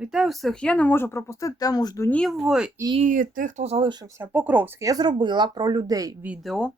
Вітаю всіх! Я не можу пропустити тему ждунів і тих, хто залишився. Покровський. Я зробила про людей відео.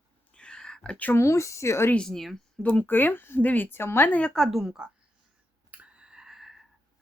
Чомусь різні думки. Дивіться, в мене яка думка?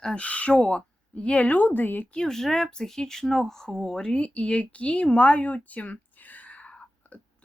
Е, Що є люди, які вже психічно хворі, і які мають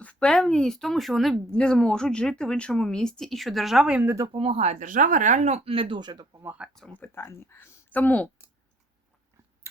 впевненість в тому, що вони не зможуть жити в іншому місті і що держава їм не допомагає. Держава реально не дуже допомагає цьому питанні. Тому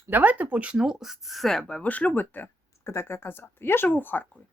давайте почну з себе. Ви ж любите таке казати. Я живу в Харкові.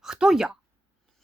Хто я?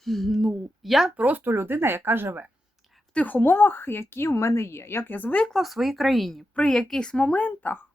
Ну, я просто людина, яка живе в тих умовах, які в мене є. Як я звикла в своїй країні. При якихось моментах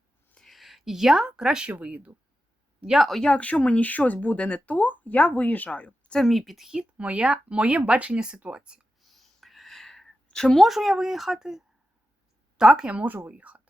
я краще виїду. Я, якщо мені щось буде не то, я виїжджаю. Це мій підхід, моє, моє бачення ситуації. Чи можу я виїхати? Так, я можу виїхати.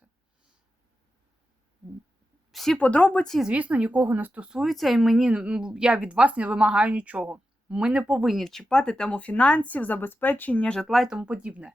Всі подробиці, звісно, нікого не стосуються, і мені я від вас не вимагаю нічого. Ми не повинні чіпати тему фінансів, забезпечення, житла і тому подібне.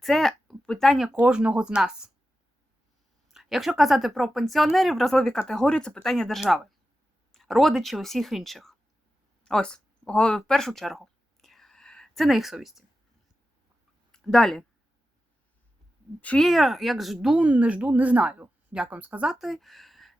Це питання кожного з нас. Якщо казати про пенсіонерів, вразливі категорії це питання держави, родичів і всіх інших. Ось, в першу чергу. Це на їх совісті. Далі. Чи я як жду, не жду, не знаю, як вам сказати.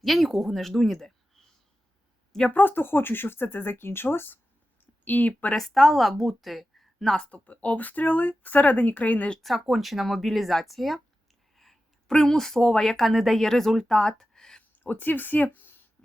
Я нікого не жду ніде. Я просто хочу, щоб все це закінчилось і перестала бути наступи, обстріли. Всередині країни ця кончена мобілізація, примусова, яка не дає результат. Оці всі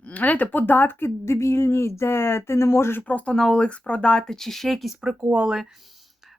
знаєте, податки дебільні, де ти не можеш просто на OLX продати, чи ще якісь приколи.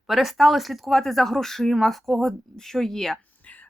Перестали слідкувати за грошима, в кого що є.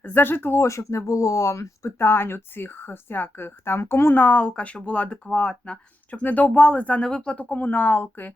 За житло, щоб не було питань у цих всяких, там комуналка, щоб була адекватна, щоб не довбали за невиплату комуналки.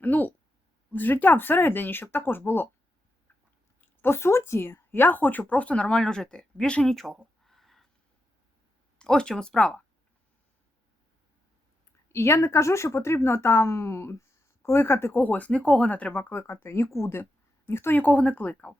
Ну, життя всередині, щоб також було. По суті, я хочу просто нормально жити. Більше нічого. Ось чому справа. І я не кажу, що потрібно там кликати когось. Нікого не треба кликати, нікуди. Ніхто нікого не кликав.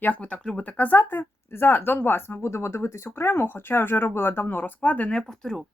Як ви так любите казати, за Донбас ми будемо дивитись окремо, хоча я вже робила давно розклади, але я повторю.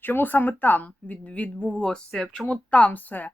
Чому саме там відбулося, чому там все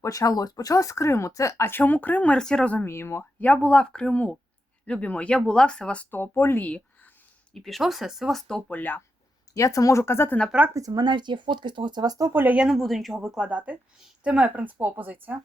почалось? Почалось з Криму. Це, а чому Крим, ми всі розуміємо. Я була в Криму. Любимо, я була в Севастополі. І пішло все з Севастополя. Я це можу казати на практиці. У мене навіть є фотки з того Севастополя, я не буду нічого викладати. Це моя принципова позиція.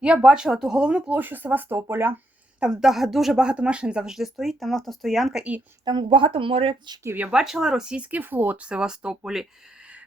Я бачила ту головну площу Севастополя. Там дуже багато машин завжди стоїть, там автостоянка і там багато морячків. Я бачила російський флот в Севастополі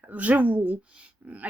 вживу.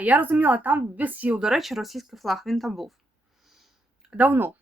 Я розуміла, там висів, до речі, російський флаг, він там був. Давно.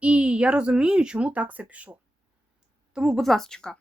І я розумію, чому так все пішло. Тому, будь ласка,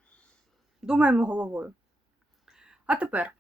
думаємо головою. А тепер.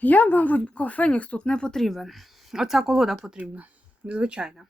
Я, мабуть, Фенікс тут не потрібен. Оця колода потрібна. Звичайно.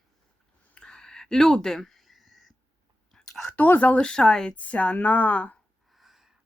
Люди, хто залишається на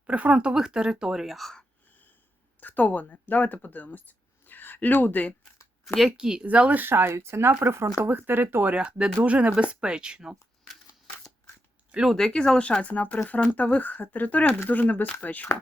прифронтових територіях? Хто вони? Давайте подивимось. Люди, які залишаються на прифронтових територіях, де дуже небезпечно. Люди, які залишаються на прифронтових територіях, де дуже небезпечно.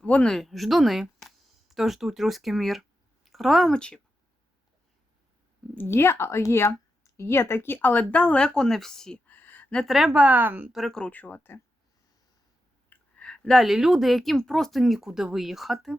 Вони ждуни, то ждуть руський мір. Королева мечів. Є, є, є такі, але далеко не всі. Не треба перекручувати. Далі люди, яким просто нікуди виїхати.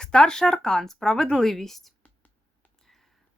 Старший аркан, справедливість.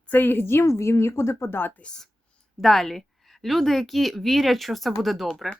Це їх дім, їм нікуди податись. Далі. Люди, які вірять, що все буде добре.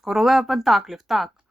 Королева Пентаклів, так.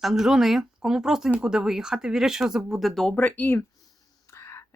Так, жони, кому просто нікуди виїхати, вірять, що це буде добре. І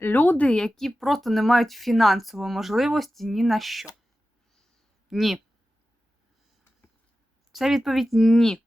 люди, які просто не мають фінансової можливості ні на що. Ні. Це відповідь ні.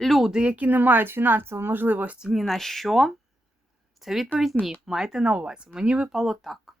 Люди, які не мають фінансової можливості ні на що. Це відповідь ні. Маєте на увазі. Мені випало так.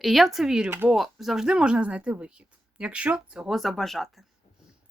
І я в це вірю, бо завжди можна знайти вихід, якщо цього забажати.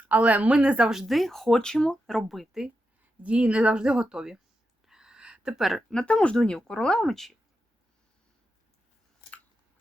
Але ми не завжди хочемо робити дії, не завжди готові. Тепер на тему ждунів королева мечів.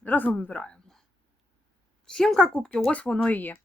Одразу вибираємо. Сімка кубків, ось воно і є.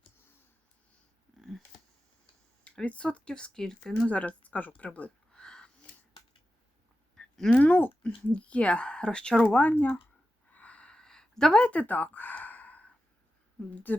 Відсотків скільки? Ну, зараз скажу приблизно. Ну, є розчарування. Давайте так.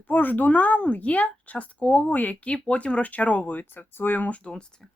По ждунам є частково, які потім розчаровуються в своєму ждунстві.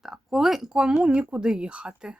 Так, коли кому нікуди їхати?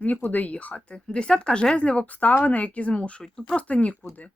Нікуди їхати. Десятка жезлів обставини, які змушують. Ну просто нікуди.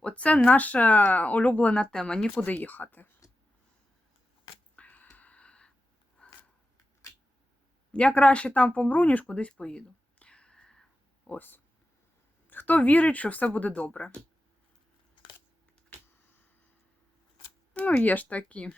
Оце наша улюблена тема нікуди їхати. Я краще там помру, ніж кудись поїду. Ось. Хто вірить, що все буде добре. Ну, є ж такі.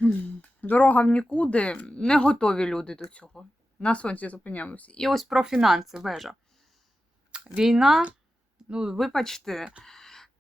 Дорога в нікуди. Не готові люди до цього. На сонці зупиняємося. І ось про фінанси, вежа. Війна, ну, вибачте,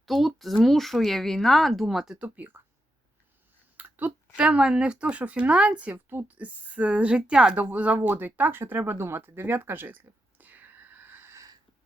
тут змушує війна думати тупік. Тут тема не в то, що фінансів, тут з життя заводить так, що треба думати. Дев'ятка жезлів.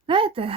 Знаєте,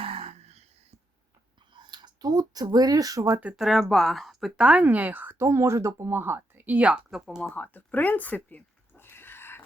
тут вирішувати треба питання, хто може допомагати і як допомагати. В принципі,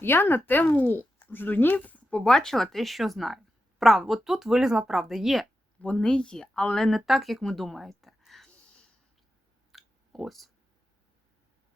я на тему ждунів побачила те, що знаю. Прав, от тут вилізла правда. Є, вони є, але не так, як ми думаєте. Ось.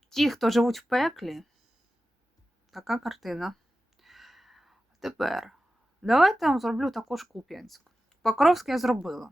Ті, хто живуть в пеклі, така картина. Тепер, давайте я вам зроблю також Куп'янськ. Покровське я зробила.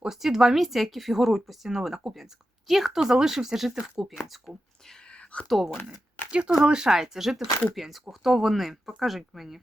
Ось ці два місця, які фігурують постійно в новинах. Куп'янськ. Ті, хто залишився жити в Куп'янську. Хто вони? Ті, хто залишається жити в Куп'янську, хто вони? Покажіть мені.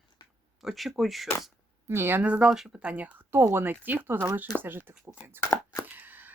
Очікують щось. Ні, я не задала ще питання. Хто вони? Ті, хто залишився жити в Куп'янську?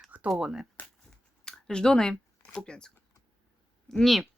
Хто вони? Ждуни Куп'янську. Ні.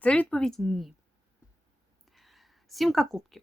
Це відповідь ні. Сімка кубків.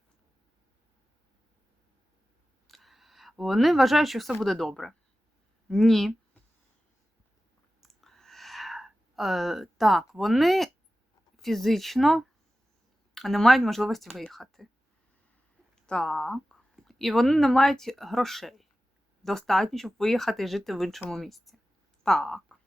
Вони вважають, що все буде добре. Ні. Е, так, вони фізично не мають можливості виїхати. Так. І вони не мають грошей. Достатньо, щоб виїхати і жити в іншому місці. Так.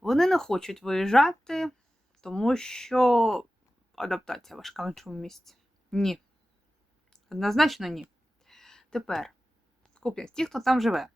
Вони не хочуть виїжджати, тому що адаптація важка в іншому місці. Ні. Однозначно ні. Тепер, Куп'янськ, ті, хто там живе.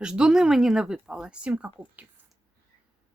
Ждуни мені не випали. Сімка кубків.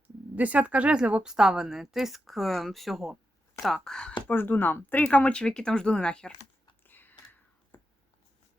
Десятка жезлів обставини, тиск е, всього. Так, по ждунам. Трійка мечів, які там ждуни нахер.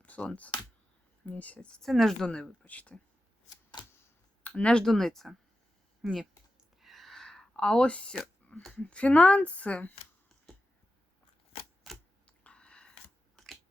Сонце. Місяць. Це не ждуни, вибачте. Не ждуни це. Ні. А ось фінанси.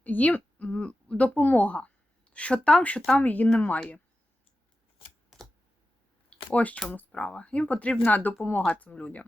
Їм допомога. Що там, що там її немає. Ось в чому справа. Їм потрібна допомога цим людям.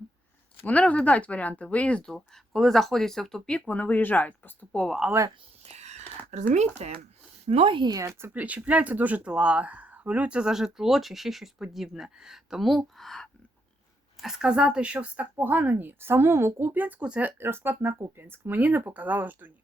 Вони розглядають варіанти виїзду. Коли заходяться в тупік, вони виїжджають поступово. Але розумієте, многі чіпляються до житла, хвилюються за житло чи ще щось подібне. Тому сказати, що все так погано, ні. В самому Куп'янську це розклад на Куп'янськ. Мені не показало ждуні.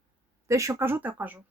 Те, що кажу, те кажу.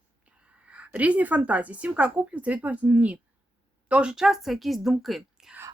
Різні фантазії. Сімка кубків це відповідь ні. В той же час це якісь думки.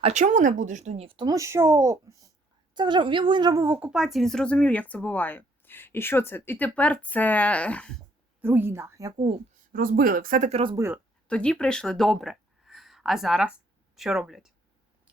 А чому не будеш ждунів? Тому що це вже він вже був в окупації, він зрозумів, як це буває. І що це? І тепер це руїна, яку розбили, все-таки розбили. Тоді прийшли добре. А зараз що роблять?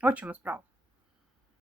От чому справа.